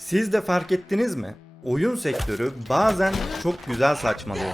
Siz de fark ettiniz mi? Oyun sektörü bazen çok güzel saçmalıyor.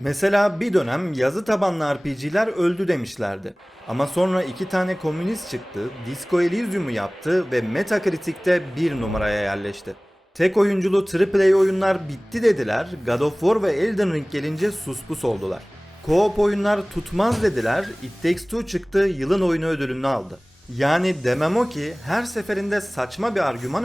Mesela bir dönem yazı tabanlı RPG'ler öldü demişlerdi. Ama sonra iki tane komünist çıktı, Disco Elysium'u yaptı ve Metacritic'te bir numaraya yerleşti. Tek oyunculu AAA oyunlar bitti dediler, God of War ve Elden Ring gelince suspus oldular. Co-op oyunlar tutmaz dediler, It Takes Two çıktı, yılın oyunu ödülünü aldı. Yani demem o ki her seferinde saçma bir argüman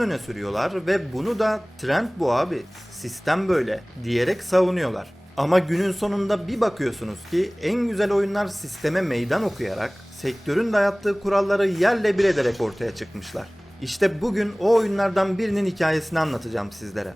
öne sürüyorlar ve bunu da trend bu abi, sistem böyle diyerek savunuyorlar. Ama günün sonunda bir bakıyorsunuz ki en güzel oyunlar sisteme meydan okuyarak sektörün dayattığı kuralları yerle bir ederek ortaya çıkmışlar. İşte bugün o oyunlardan birinin hikayesini anlatacağım sizlere.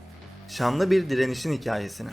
Şanlı bir direnişin hikayesini.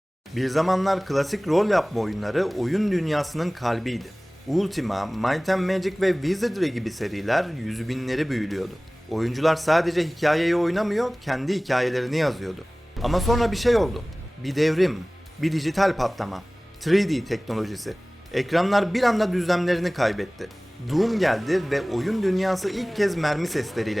Bir zamanlar klasik rol yapma oyunları oyun dünyasının kalbiydi. Ultima, Might and Magic ve Wizardry gibi seriler yüz binleri büyülüyordu. Oyuncular sadece hikayeyi oynamıyor, kendi hikayelerini yazıyordu. Ama sonra bir şey oldu. Bir devrim, bir dijital patlama, 3D teknolojisi. Ekranlar bir anda düzlemlerini kaybetti. Doom geldi ve oyun dünyası ilk kez mermi sesleriyle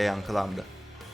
yankılandı.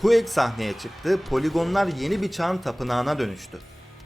Quake sahneye çıktı, poligonlar yeni bir çağın tapınağına dönüştü.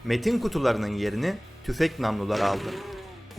Metin kutularının yerini tüfek namluları aldı.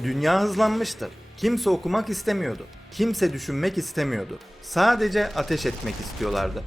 Dünya hızlanmıştı. Kimse okumak istemiyordu. Kimse düşünmek istemiyordu. Sadece ateş etmek istiyorlardı.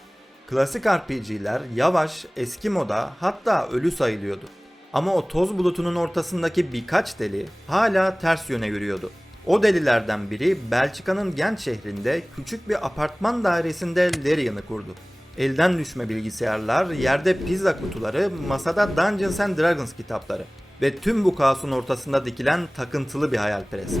Klasik RPG'ler yavaş, eski moda hatta ölü sayılıyordu. Ama o toz bulutunun ortasındaki birkaç deli hala ters yöne yürüyordu. O delilerden biri Belçika'nın Gent şehrinde küçük bir apartman dairesinde Larian'ı kurdu. Elden düşme bilgisayarlar, yerde pizza kutuları, masada Dungeons and Dragons kitapları ve tüm bu kaosun ortasında dikilen takıntılı bir hayalperest.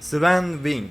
Sven Wing.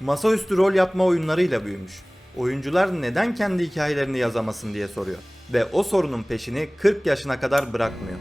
Masaüstü rol yapma oyunlarıyla büyümüş. Oyuncular neden kendi hikayelerini yazamasın diye soruyor. Ve o sorunun peşini 40 yaşına kadar bırakmıyor.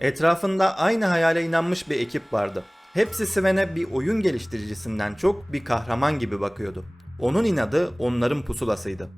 Etrafında aynı hayale inanmış bir ekip vardı. Hepsi Sven'e bir oyun geliştiricisinden çok bir kahraman gibi bakıyordu. Onun inadı onların pusulasıydı.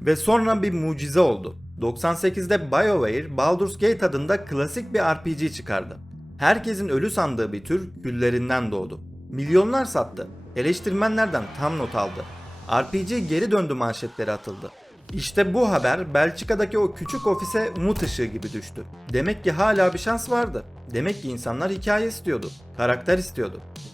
Ve sonra bir mucize oldu. 98'de BioWare Baldur's Gate adında klasik bir RPG çıkardı. Herkesin ölü sandığı bir tür güllerinden doğdu. Milyonlar sattı. Eleştirmenlerden tam not aldı. RPG geri döndü manşetleri atıldı. İşte bu haber Belçika'daki o küçük ofise umut ışığı gibi düştü. Demek ki hala bir şans vardı. Demek ki insanlar hikaye istiyordu. Karakter istiyordu.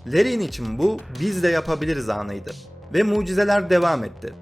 Larry'in için bu biz de yapabiliriz anıydı. Ve mucizeler devam etti.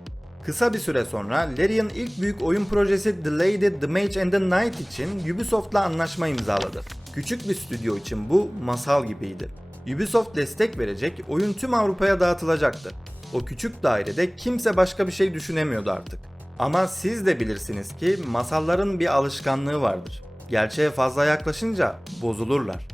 Kısa bir süre sonra Larian ilk büyük oyun projesi The Lady, The Mage and the Knight için Ubisoft'la anlaşma imzaladı. Küçük bir stüdyo için bu masal gibiydi. Ubisoft destek verecek, oyun tüm Avrupa'ya dağıtılacaktı. O küçük dairede kimse başka bir şey düşünemiyordu artık. Ama siz de bilirsiniz ki masalların bir alışkanlığı vardır. Gerçeğe fazla yaklaşınca bozulurlar.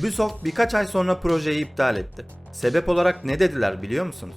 Ubisoft birkaç ay sonra projeyi iptal etti. Sebep olarak ne dediler biliyor musunuz?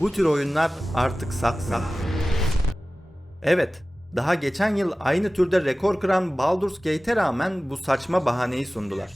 Bu tür oyunlar artık satmıyor. Evet, daha geçen yıl aynı türde rekor kıran Baldur's Gate'e rağmen bu saçma bahaneyi sundular.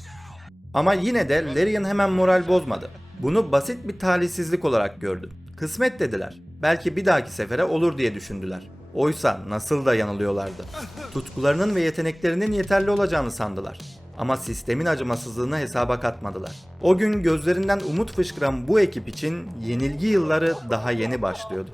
Ama yine de Larian hemen moral bozmadı. Bunu basit bir talihsizlik olarak gördü. Kısmet dediler. Belki bir dahaki sefere olur diye düşündüler. Oysa nasıl da yanılıyorlardı. Tutkularının ve yeteneklerinin yeterli olacağını sandılar. Ama sistemin acımasızlığını hesaba katmadılar. O gün gözlerinden umut fışkıran bu ekip için yenilgi yılları daha yeni başlıyordu.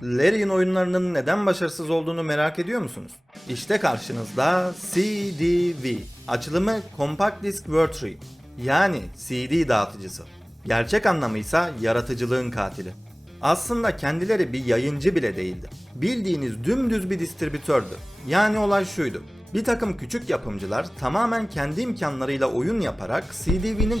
Larian oyunlarının neden başarısız olduğunu merak ediyor musunuz? İşte karşınızda CDV. Açılımı Compact Disc World Yani CD dağıtıcısı. Gerçek anlamı ise yaratıcılığın katili. Aslında kendileri bir yayıncı bile değildi. Bildiğiniz dümdüz bir distribütördü. Yani olay şuydu. Bir takım küçük yapımcılar tamamen kendi imkanlarıyla oyun yaparak CDV'nin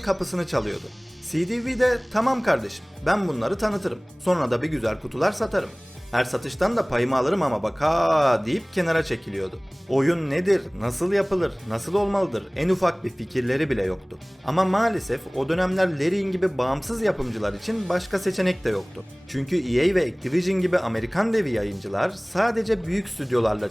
kapısını çalıyordu. CDV de tamam kardeşim ben bunları tanıtırım. Sonra da bir güzel kutular satarım. Her satıştan da payımı alırım ama bak ha deyip kenara çekiliyordu. Oyun nedir, nasıl yapılır, nasıl olmalıdır en ufak bir fikirleri bile yoktu. Ama maalesef o dönemler Larian gibi bağımsız yapımcılar için başka seçenek de yoktu. Çünkü EA ve Activision gibi Amerikan devi yayıncılar sadece büyük stüdyolarla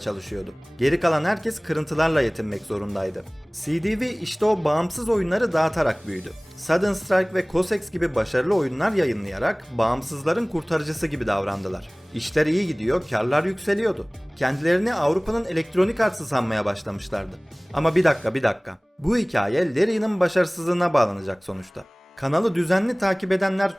çalışıyordu. Geri kalan herkes kırıntılarla yetinmek zorundaydı. CDV işte o bağımsız oyunları dağıtarak büyüdü. Sudden Strike ve Cossacks gibi başarılı oyunlar yayınlayarak bağımsızların kurtarıcısı gibi davrandılar. İşler iyi gidiyor, karlar yükseliyordu. Kendilerini Avrupa'nın elektronik artsı sanmaya başlamışlardı. Ama bir dakika bir dakika. Bu hikaye Larry'nin başarısızlığına bağlanacak sonuçta. Kanalı düzenli takip edenler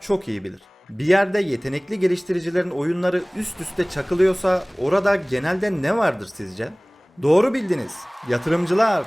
çok iyi bilir. Bir yerde yetenekli geliştiricilerin oyunları üst üste çakılıyorsa orada genelde ne vardır sizce? Doğru bildiniz. Yatırımcılar.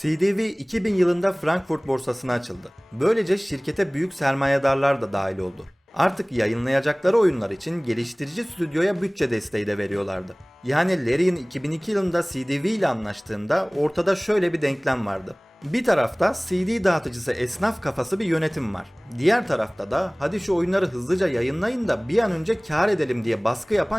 CDV 2000 yılında Frankfurt borsasına açıldı. Böylece şirkete büyük sermayedarlar da dahil oldu. Artık yayınlayacakları oyunlar için geliştirici stüdyoya bütçe desteği de veriyorlardı. Yani Larian 2002 yılında CDV ile anlaştığında ortada şöyle bir denklem vardı. Bir tarafta CD dağıtıcısı esnaf kafası bir yönetim var. Diğer tarafta da hadi şu oyunları hızlıca yayınlayın da bir an önce kar edelim diye baskı yapan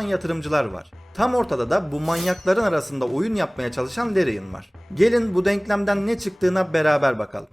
yatırımcılar var. Tam ortada da bu manyakların arasında oyun yapmaya çalışan Larian var. Gelin bu denklemden ne çıktığına beraber bakalım.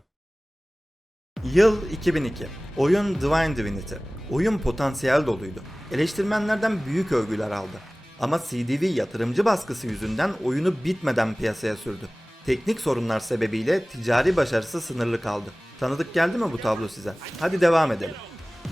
Yıl 2002. Oyun Divine Divinity. Oyun potansiyel doluydu. Eleştirmenlerden büyük övgüler aldı. Ama CDV yatırımcı baskısı yüzünden oyunu bitmeden piyasaya sürdü. Teknik sorunlar sebebiyle ticari başarısı sınırlı kaldı. Tanıdık geldi mi bu tablo size? Hadi devam edelim.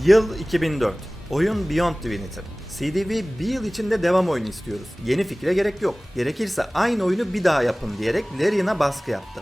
Yıl 2004. Oyun Beyond Divinity. CDV bir yıl içinde devam oyunu istiyoruz. Yeni fikre gerek yok. Gerekirse aynı oyunu bir daha yapın diyerek Larian'a baskı yaptı.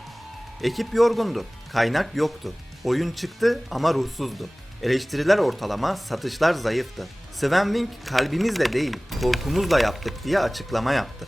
Ekip yorgundu. Kaynak yoktu. Oyun çıktı ama ruhsuzdu. Eleştiriler ortalama, satışlar zayıftı. Sven Wing kalbimizle değil, korkumuzla yaptık diye açıklama yaptı.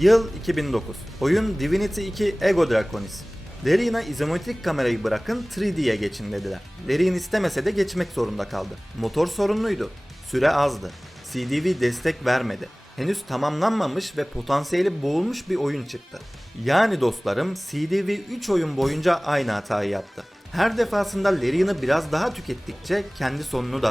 Yıl 2009. Oyun Divinity 2 Ego Draconis. Larian'a izometrik kamerayı bırakın 3D'ye geçin dediler. Larian istemese de geçmek zorunda kaldı. Motor sorunluydu. Süre azdı. CDV destek vermedi. Henüz tamamlanmamış ve potansiyeli boğulmuş bir oyun çıktı. Yani dostlarım CDV 3 oyun boyunca aynı hatayı yaptı. Her defasında Larian'ı biraz daha tükettikçe kendi sonunu da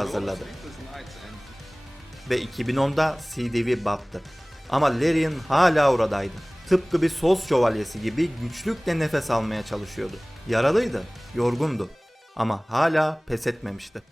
hazırladı. Ve 2010'da CDV battı. Ama Larian hala oradaydı. Tıpkı bir sos şövalyesi gibi güçlükle nefes almaya çalışıyordu. Yaralıydı, yorgundu ama hala pes etmemişti.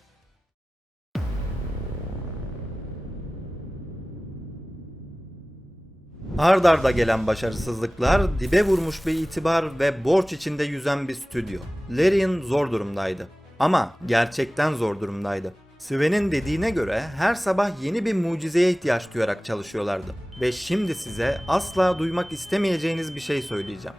Ard arda gelen başarısızlıklar, dibe vurmuş bir itibar ve borç içinde yüzen bir stüdyo. Larian zor durumdaydı. Ama gerçekten zor durumdaydı. Sven'in dediğine göre her sabah yeni bir mucizeye ihtiyaç duyarak çalışıyorlardı. Ve şimdi size asla duymak istemeyeceğiniz bir şey söyleyeceğim.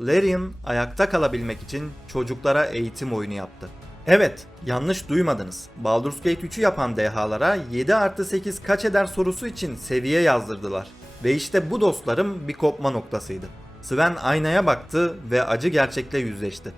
Larian ayakta kalabilmek için çocuklara eğitim oyunu yaptı. Evet, yanlış duymadınız. Baldur's Gate 3'ü yapan dehalara 7 artı 8 kaç eder sorusu için seviye yazdırdılar. Ve işte bu dostlarım bir kopma noktasıydı. Sven aynaya baktı ve acı gerçekle yüzleşti.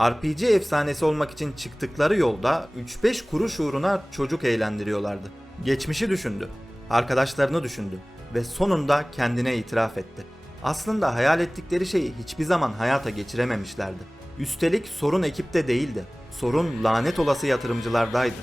RPG efsanesi olmak için çıktıkları yolda 3-5 kuruş uğruna çocuk eğlendiriyorlardı. Geçmişi düşündü, arkadaşlarını düşündü ve sonunda kendine itiraf etti. Aslında hayal ettikleri şeyi hiçbir zaman hayata geçirememişlerdi. Üstelik sorun ekipte değildi. Sorun lanet olası yatırımcılardaydı.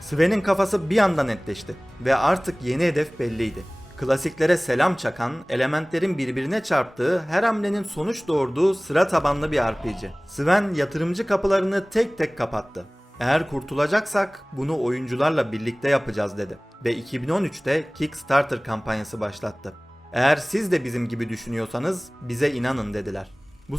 Sven'in kafası bir anda netleşti ve artık yeni hedef belliydi. Klasiklere selam çakan, elementlerin birbirine çarptığı, her hamlenin sonuç doğurduğu sıra tabanlı bir RPG. Sven yatırımcı kapılarını tek tek kapattı. Eğer kurtulacaksak bunu oyuncularla birlikte yapacağız dedi ve 2013'te Kickstarter kampanyası başlattı. Eğer siz de bizim gibi düşünüyorsanız bize inanın dediler. Bu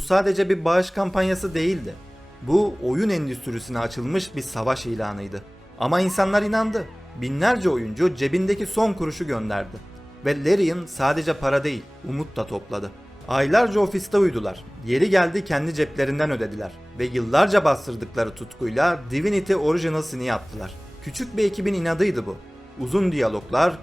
sadece bir bağış kampanyası değildi. Bu oyun endüstrisine açılmış bir savaş ilanıydı. Ama insanlar inandı. Binlerce oyuncu cebindeki son kuruşu gönderdi. Ve Larian sadece para değil, umut da topladı. Aylarca ofiste uyudular. Yeri geldi kendi ceplerinden ödediler. Ve yıllarca bastırdıkları tutkuyla Divinity Originals'ini yaptılar. Küçük bir ekibin inadıydı bu. Uzun diyaloglar,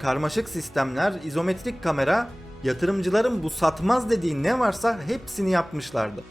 karmaşık sistemler, izometrik kamera, yatırımcıların bu satmaz dediği ne varsa hepsini yapmışlardı.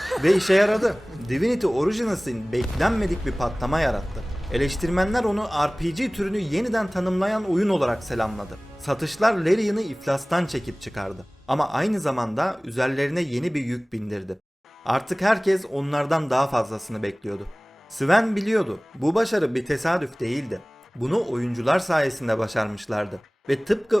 Ve işe yaradı. Divinity Originals'in beklenmedik bir patlama yarattı. Eleştirmenler onu RPG türünü yeniden tanımlayan oyun olarak selamladı. Satışlar Larian'ı iflastan çekip çıkardı. Ama aynı zamanda üzerlerine yeni bir yük bindirdi. Artık herkes onlardan daha fazlasını bekliyordu. Sven biliyordu. Bu başarı bir tesadüf değildi. Bunu oyuncular sayesinde başarmışlardı. Ve tıpkı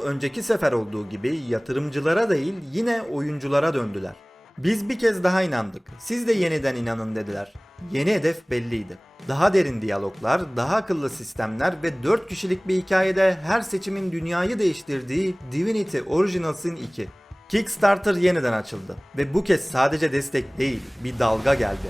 önceki sefer olduğu gibi yatırımcılara değil yine oyunculara döndüler. Biz bir kez daha inandık. Siz de yeniden inanın dediler. Yeni hedef belliydi. Daha derin diyaloglar, daha akıllı sistemler ve 4 kişilik bir hikayede her seçimin dünyayı değiştirdiği Divinity Originals'in 2. Kickstarter yeniden açıldı ve bu kez sadece destek değil, bir dalga geldi.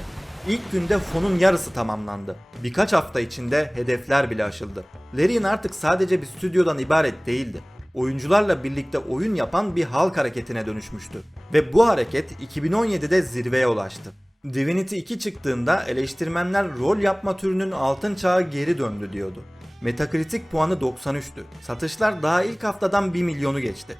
İlk günde fonun yarısı tamamlandı. Birkaç hafta içinde hedefler bile aşıldı. Larian artık sadece bir stüdyodan ibaret değildi. Oyuncularla birlikte oyun yapan bir halk hareketine dönüşmüştü. Ve bu hareket 2017'de zirveye ulaştı. Divinity 2 çıktığında eleştirmenler rol yapma türünün altın çağı geri döndü diyordu. Metacritic puanı 93'tü. Satışlar daha ilk haftadan 1 milyonu geçti.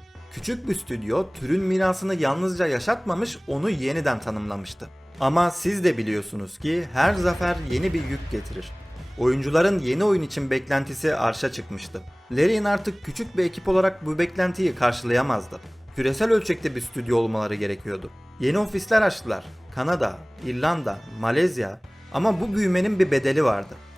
Küçük bir stüdyo türün mirasını yalnızca yaşatmamış onu yeniden tanımlamıştı. Ama siz de biliyorsunuz ki her zafer yeni bir yük getirir. Oyuncuların yeni oyun için beklentisi arşa çıkmıştı. Larian artık küçük bir ekip olarak bu beklentiyi karşılayamazdı. Küresel ölçekte bir stüdyo olmaları gerekiyordu. Yeni ofisler açtılar. Kanada, İrlanda, Malezya ama bu büyümenin bir bedeli vardı.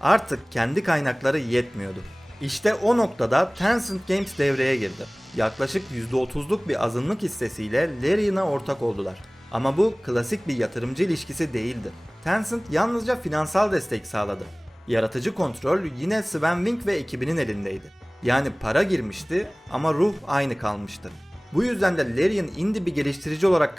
Artık kendi kaynakları yetmiyordu. İşte o noktada Tencent Games devreye girdi. Yaklaşık %30'luk bir azınlık hissesiyle Larian'a ortak oldular. Ama bu klasik bir yatırımcı ilişkisi değildi. Tencent yalnızca finansal destek sağladı. Yaratıcı kontrol yine Sven Wing ve ekibinin elindeydi. Yani para girmişti ama ruh aynı kalmıştı. Bu yüzden de Larian indie bir geliştirici olarak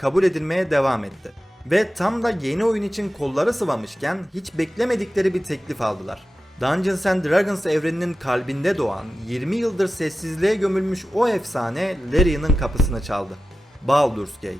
kabul edilmeye devam etti. Ve tam da yeni oyun için kolları sıvamışken hiç beklemedikleri bir teklif aldılar. Dungeons and Dragons evreninin kalbinde doğan, 20 yıldır sessizliğe gömülmüş o efsane Larian'ın kapısını çaldı. Baldur's Gate.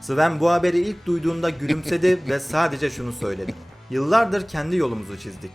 Sven bu haberi ilk duyduğunda gülümsedi ve sadece şunu söyledi. Yıllardır kendi yolumuzu çizdik.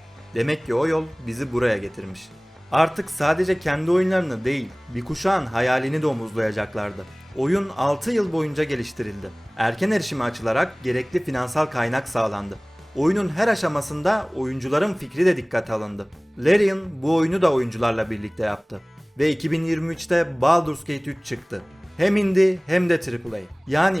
Demek ki o yol bizi buraya getirmiş. Artık sadece kendi oyunlarını değil, bir kuşağın hayalini de omuzlayacaklardı. Oyun 6 yıl boyunca geliştirildi. Erken erişime açılarak gerekli finansal kaynak sağlandı. Oyunun her aşamasında oyuncuların fikri de dikkate alındı. Larian bu oyunu da oyuncularla birlikte yaptı. Ve 2023'te Baldur's Gate 3 çıktı. Hem indie hem de AAA. Yani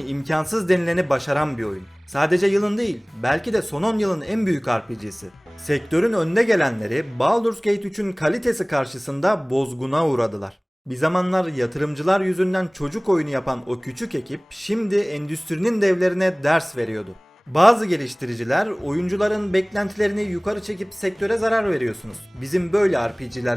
imkansız denileni başaran bir oyun. Sadece yılın değil, belki de son 10 yılın en büyük RPG'si. Sektörün önde gelenleri Baldur's Gate 3'ün kalitesi karşısında bozguna uğradılar. Bir zamanlar yatırımcılar yüzünden çocuk oyunu yapan o küçük ekip şimdi endüstrinin devlerine ders veriyordu. Bazı geliştiriciler oyuncuların beklentilerini yukarı çekip sektöre zarar veriyorsunuz. Bizim böyle RPG'ler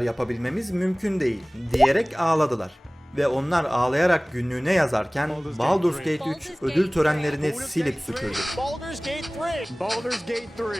yapabilmemiz mümkün değil diyerek ağladılar. Ve onlar ağlayarak günlüğüne yazarken Baldur's Gate 3 ödül törenlerini silip süpürdü. Baldur's Gate 3. Baldur's Gate 3.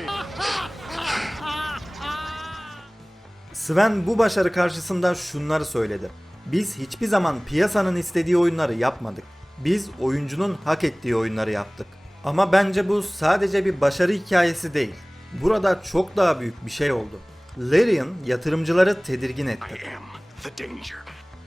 Sven bu başarı karşısında şunları söyledi. Biz hiçbir zaman piyasanın istediği oyunları yapmadık. Biz oyuncunun hak ettiği oyunları yaptık. Ama bence bu sadece bir başarı hikayesi değil. Burada çok daha büyük bir şey oldu. Larian yatırımcıları tedirgin etti.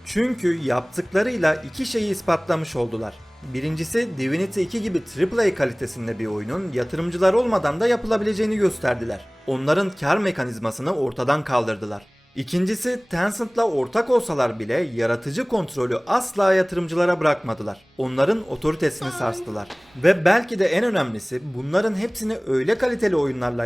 Çünkü yaptıklarıyla iki şeyi ispatlamış oldular. Birincisi Divinity 2 gibi AAA kalitesinde bir oyunun yatırımcılar olmadan da yapılabileceğini gösterdiler. Onların kar mekanizmasını ortadan kaldırdılar. İkincisi Tencent'la ortak olsalar bile yaratıcı kontrolü asla yatırımcılara bırakmadılar. Onların otoritesini sarstılar. Ve belki de en önemlisi bunların hepsini öyle kaliteli oyunlarla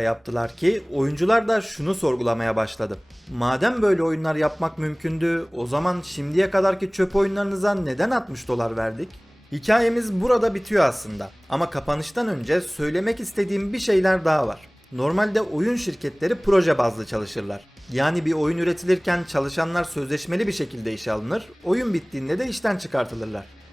yaptılar ki oyuncular da şunu sorgulamaya başladı. Madem böyle oyunlar yapmak mümkündü o zaman şimdiye kadarki çöp oyunlarınıza neden 60 dolar verdik? Hikayemiz burada bitiyor aslında. Ama kapanıştan önce söylemek istediğim bir şeyler daha var. Normalde oyun şirketleri proje bazlı çalışırlar. Yani bir oyun üretilirken çalışanlar sözleşmeli bir şekilde işe alınır, oyun bittiğinde de işten çıkartılırlar.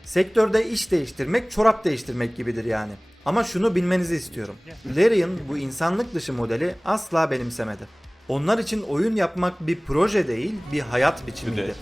Sektörde iş değiştirmek çorap değiştirmek gibidir yani. Ama şunu bilmenizi istiyorum. Larian bu insanlık dışı modeli asla benimsemedi. Onlar için oyun yapmak bir proje değil, bir hayat biçimiydi.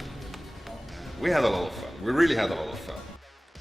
We had a lot of fun. We really had a lot of fun.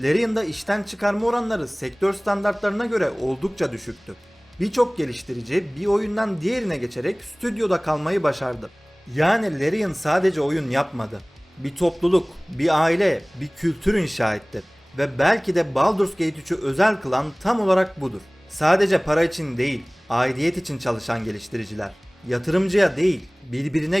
Larian'da işten çıkarma oranları sektör standartlarına göre oldukça düşüktü. Birçok geliştirici bir oyundan diğerine geçerek stüdyoda kalmayı başardı. Yani Larian sadece oyun yapmadı. Bir topluluk, bir aile, bir kültür inşa etti. Ve belki de Baldur's Gate 3'ü özel kılan tam olarak budur. Sadece para için değil, aidiyet için çalışan geliştiriciler. Yatırımcıya değil, birbirine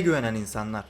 güvenen insanlar.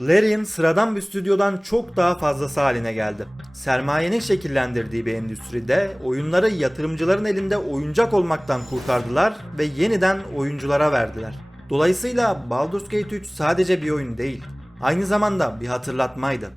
Larian sıradan bir stüdyodan çok daha fazlası haline geldi. Sermayenin şekillendirdiği bir endüstride oyunları yatırımcıların elinde oyuncak olmaktan kurtardılar ve yeniden oyunculara verdiler. Dolayısıyla Baldur's Gate 3 sadece bir oyun değil, aynı zamanda bir hatırlatmaydı.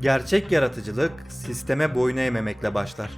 Gerçek yaratıcılık sisteme boyun eğmemekle başlar.